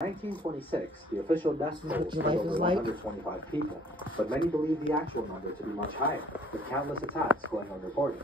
1926, the official death toll was over like? 125 people, but many believe the actual number to be much higher, with countless attacks going unreported.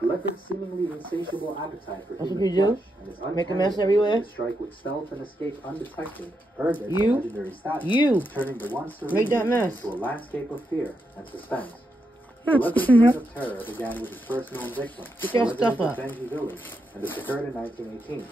The leopard's seemingly insatiable appetite for That's human what you do? flesh and its Make a mess everywhere? strike with stealth and escape undetected earned it You? legendary status, You. turning the once serene Make that mess. into a landscape of fear and suspense. The leopard's of terror began with its first known victim, Get the resident of. Bainji Village, and this occurred in 1918.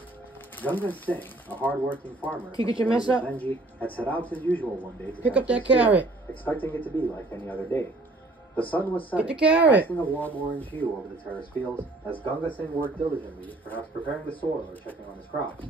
Gunga Singh, a hard-working farmer, Can you get your mess up? Bainji, had set out as usual one day to Pick up that field, carrot. expecting it to be like any other day. The sun was setting, the carrot. casting a warm orange hue over the terrace fields as Gunga Singh worked diligently, perhaps preparing the soil or checking on his crops.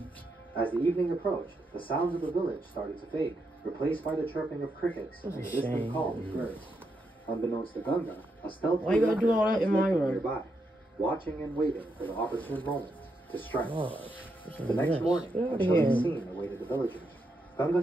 As the evening approached, the sounds of the village started to fade, replaced by the chirping of crickets That's and the distant call of birds. Unbeknownst to Gunga, a stealthy Why you gotta do all that in my room? nearby, watching and waiting for the opportune moment to strike. God, this is The next mess. morning, Get a out of chilling here. scene awaited the villagers.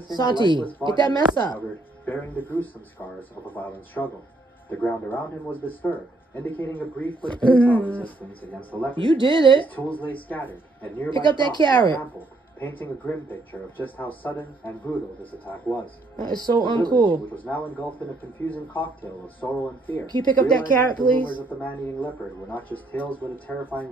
Santee, get that mess up. discovered, bearing the gruesome scars of a violent struggle. The ground around him was disturbed, indicating a brief but mm-hmm. futile resistance against the leopard. You did it. His it. tools lay scattered, and nearby Pick up that crops carrot. trampled, painting a grim picture of just how sudden and brutal this attack was. That is so The village, uncool. which was now engulfed in a confusing cocktail of sorrow and fear. Can you pick up that carrot, the rumors please? of the man-eating leopard were not just tales but a terrifying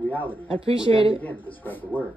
reality. I appreciate it. begin to spread the word.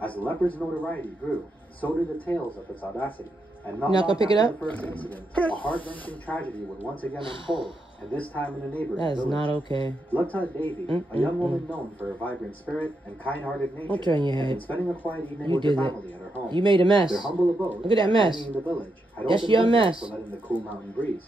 As the leopard's notoriety grew, so did the tales of its audacity. And not, not gonna pick it up? the first incident, a heart-wrenching tragedy would once again unfold, and this time in a neighboring That is village. not okay. Lutta Devi, Mm, a young mm, woman known for her vibrant spirit and kind-hearted nature, Don't turn your had been head. spending a quiet evening You with her did it. family at her home. You made a mess. Their humble abode, Look at that mess. in the village, had That's opened your mess. to let in the cool mountain breeze.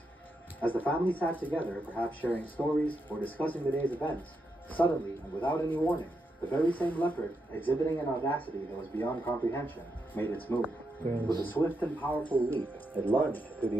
As the family sat together, perhaps sharing stories or discussing the day's events, suddenly and without any warning, the very same leopard, exhibiting an audacity that was beyond comprehension, made its move. With a swift and powerful leap, it lunged through the